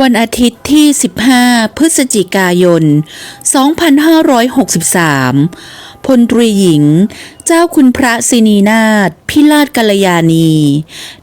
วันอาทิตย์ที่ 15 พฤศจิกายน 2563 พลตรีหญิง เจ้าคุณพระสินีนาถพิราชกัลยาณี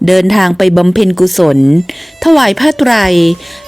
เดินทางไปบำเพ็ญกุศล ถวายผ้าไตร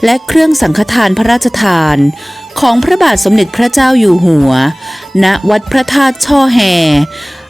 และเครื่องสังฆทานพระราชทาน ของพระบาทสมเด็จพระเจ้าอยู่หัว ณ วัดพระธาตุช่อแห่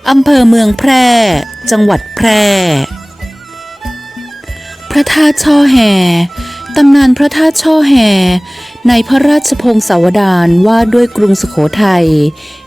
อำเภอเมืองแพร่ จังหวัดแพร่ พระธาตุช่อแห่ ตำนานพระธาตุช่อแห่ ในพระราชพงศาวดารว่าด้วยกรุงสุโขทัย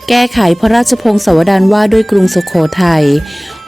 แก้ไขพระราชพงศาวดารว่าด้วยกรุงสุโขทัย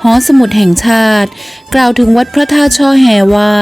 หอสมุดแห่งชาติ กล่าวถึงวัดพระธาตุช่อแห่ว่า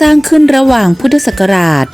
สร้างขึ้นระหว่างพุทธศักราช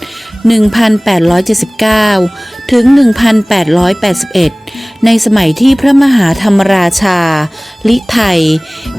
1879 ถึง 1881 ในสมัยที่พระมหาธรรมราชา ลิไทย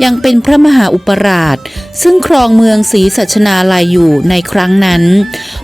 ยังเป็นพระมหาอุปราช ซึ่งครองเมืองศรีสัชนาลัยอยู่ในครั้งนั้น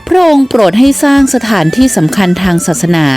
พระองค์โปรดให้สร้างสถานที่สำคัญทางศาสนา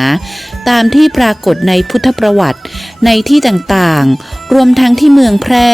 ตามที่ปรากฏในพุทธประวัติในที่ต่างๆ รวมทั้งที่เมืองแพร่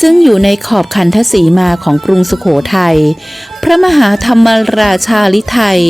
ซึ่งอยู่ในขอบขันทศีมาของกรุงสุโขทัยพระมหาธรรมราชาลิไทย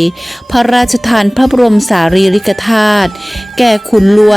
พระราชทานพระบรมสารีริกธาตุแก่ขุนลัว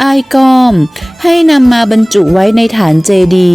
อ้ายก้อม ให้นำมาบรรจุไว้ในฐานเจดี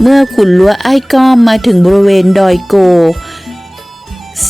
เมื่อขุนลัวอ้ายก้อมมาถึงบริเวณดอยโก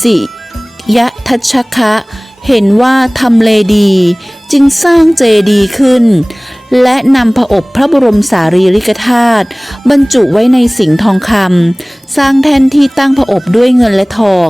สิยะทัชคะ เห็นว่าทำเลดี จึงสร้างเจดีขึ้น และนำผอบพระบรมสารีริกธาตุบรรจุไว้ในสิงห์ทองคำสร้างแท่นที่ตั้งผอบด้วยเงินและทอง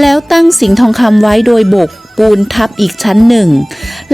แล้วตั้งสิงห์ทองคำไว้โดยบกปูนทับอีกชั้นหนึ่ง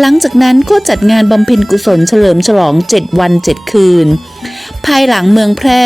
หลังจากนั้นก็จัดงานบำเพ็ญกุศลเฉลิมฉลอง 7 วัน 7 คืน ภายหลังเมืองแพร่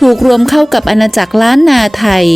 ถูกรวมเข้ากับอาณาจักรล้านนาไทย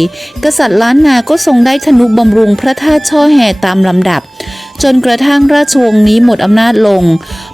กษัตริย์ล้านนาก็ทรงได้ทนุบำรุงพระธาตุช่อแห่ตามลำดับ จนกระทั่งราชวงศ์นี้หมดอำนาจลง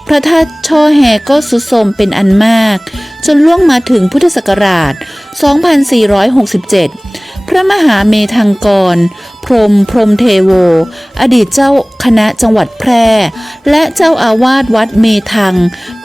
พระธาตุช่อแห่ก็สุดโทมเป็นอันมาก จนล่วงมาถึงพุทธศักราช 2467 พระมหาเมธังกร พรมพรมเทโว อดีตเจ้าคณะจังหวัดแพร่ และเจ้าอาวาสวัดเมธัง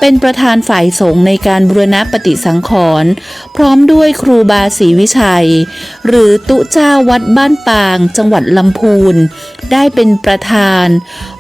เป็นประธานฝ่ายสงฆ์ในการบูรณะปฏิสังขรณ์พร้อมด้วยครูบาศรีวิชัย หรือตุเจ้าวัดบ้านปาง จังหวัดลำพูน ได้เป็นประธาน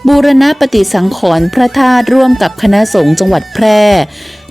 บูรณะปฏิสังขรณ์พระธาตุร่วมกับคณะสงฆ์จังหวัดแพร่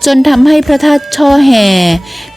จนทำให้พระธาตุช่อแห่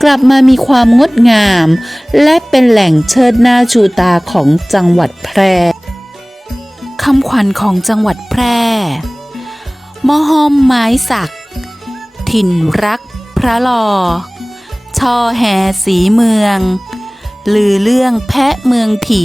กลับมามีความงดงาม และเป็นแหล่งเชิดหน้าชูตาของจังหวัดแพร่คำขวัญของจังหวัดแพร่มอหอมไม้สัก ถิ่นรักพระลอ ช่อแห่สีเมือง ลือเรื่องแพะเมืองผี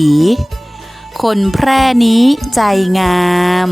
คนแพร่นี้ใจงาม